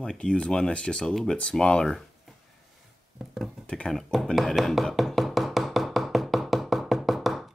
like to use one that's just a little bit smaller to kind of open that end up.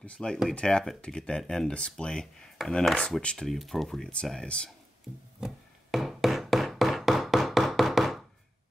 Just lightly tap it to get that end display and then I switch to the appropriate size.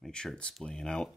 Make sure it's splaying out.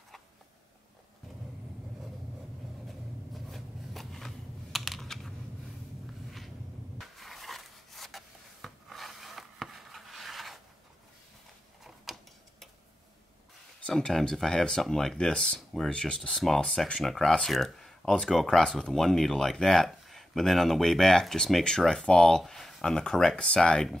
Sometimes if I have something like this, where it's just a small section across here, I'll just go across with one needle like that. But then on the way back, just make sure I fall on the correct side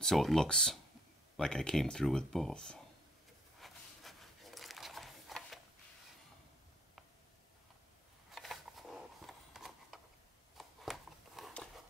so it looks like I came through with both.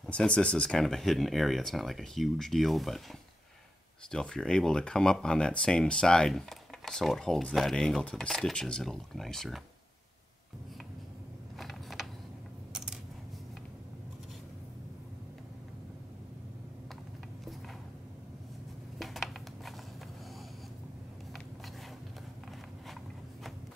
And since this is kind of a hidden area, it's not like a huge deal, but still if you're able to come up on that same side so it holds that angle to the stitches, it'll look nicer.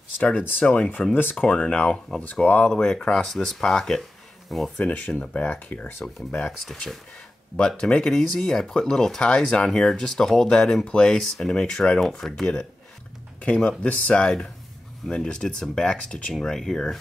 Started sewing from this corner now. I'll just go all the way across this pocket and we'll finish in the back here so we can back stitch it. But to make it easy, I put little ties on here just to hold that in place and to make sure I don't forget it came up this side and then just did some back stitching right here.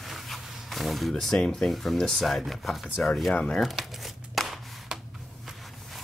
And we'll do the same thing from this side. The pocket's already on there.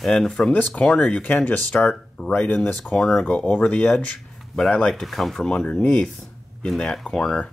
And from this corner, you can just start right in this corner and go over the edge, but I like to come from underneath in that corner,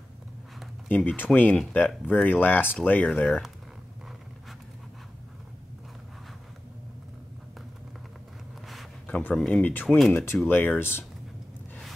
in between that very last layer there. Come from in between the two layers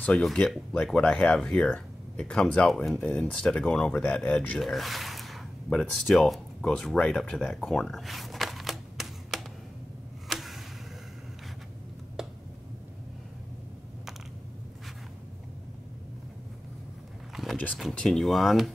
so you'll get like what I have here. It comes out in, instead of going over that edge there, but it still goes right up to that corner. And just continue on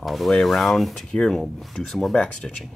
all the way around to here and we'll do some more back stitching.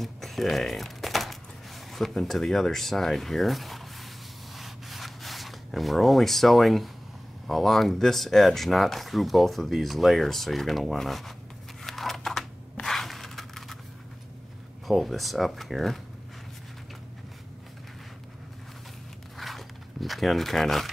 Okay, flipping to the other side here. And we're only sewing along this edge, not through both of these layers, so you're going to want to pull this up here. You can kind of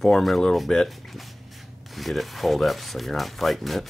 form it a little bit get it pulled up so you're not fighting it.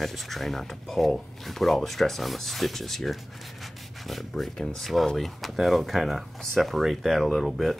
I just try not to pull and put all the stress on the stitches here. Let it break in slowly. But that'll kind of separate that a little bit.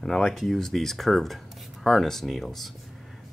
And I like to use these curved harness needles.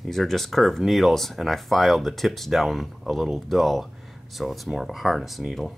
These are just curved needles and I filed the tips down a little dull so it's more of a harness needle.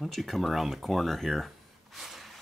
Once you come around the corner here,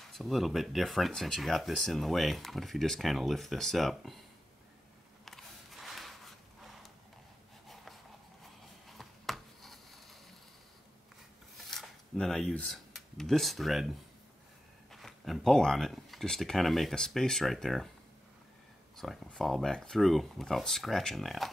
it's a little bit different since you got this in the way. What if you just kind of lift this up? And then I use this thread and pull on it just to kind of make a space right there so I can fall back through without scratching that.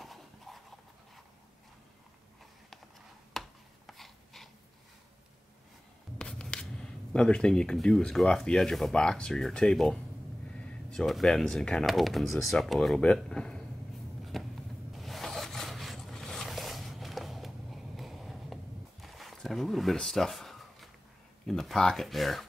Another thing you can do is go off the edge of a box or your table so it bends and kind of opens this up a little bit. So I have a little bit of stuff in the pocket there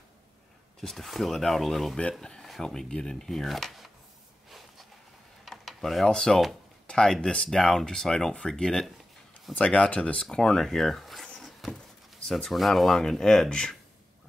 just to fill it out a little bit help me get in here but I also tied this down just so I don't forget it once I got to this corner here since we're not along an edge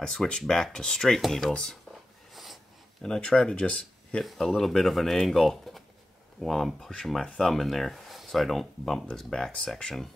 I switched back to straight needles and I try to just hit a little bit of an angle while I'm pushing my thumb in there so I don't bump this back section.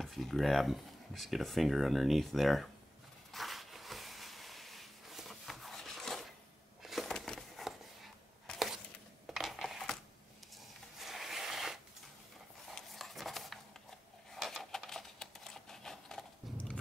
If you grab, just get a finger underneath there.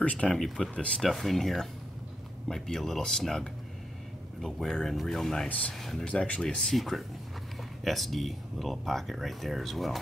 First time you put this stuff in here, might be a little snug. It'll wear in real nice. And there's actually a secret SD little pocket right there as well.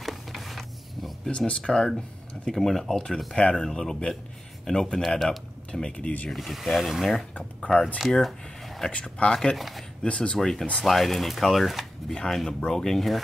Little business card. I think I'm going to alter the pattern a little bit and open that up to make it easier to get that in there. A couple cards here, extra pocket. This is where you can slide any color behind the broguing here.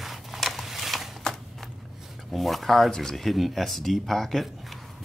A couple more cards. There's a hidden SD pocket.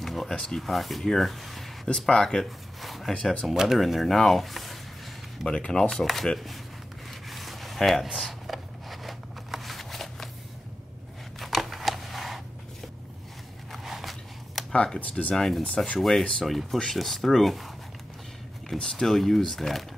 A little SD pocket here. This pocket, I just have some leather in there now, but it can also fit pads. Pocket's designed in such a way so you push this through, you can still use that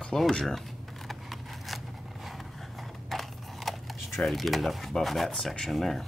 closure. Just try to get it up above that section there.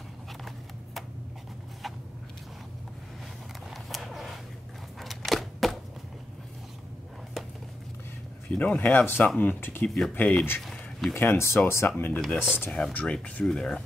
You don't have something to keep your page, you can sew something into this to have draped through there.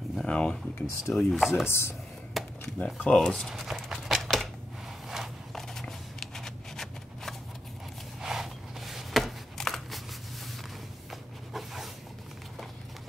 And now we can still use this. Keep that closed.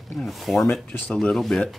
I'm going to form it just a little bit.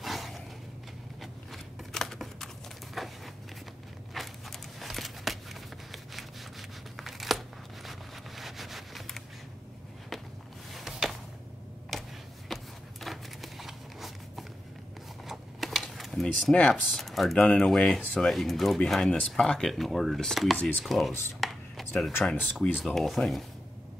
Snaps are done in a way so that you can go behind this pocket in order to squeeze these closed instead of trying to squeeze the whole thing.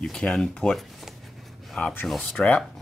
You can put optional strap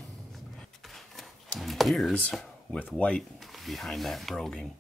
and here's with white behind that broguing.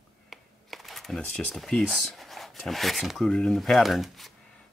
And it's just a piece, templates included in the pattern.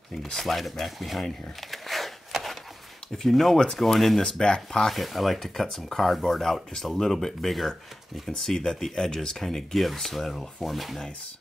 You can just slide it back behind here. If you know what's going in this back pocket, I like to cut some cardboard out just a little bit bigger. You can see that the edges kind of give so that it'll form it nice.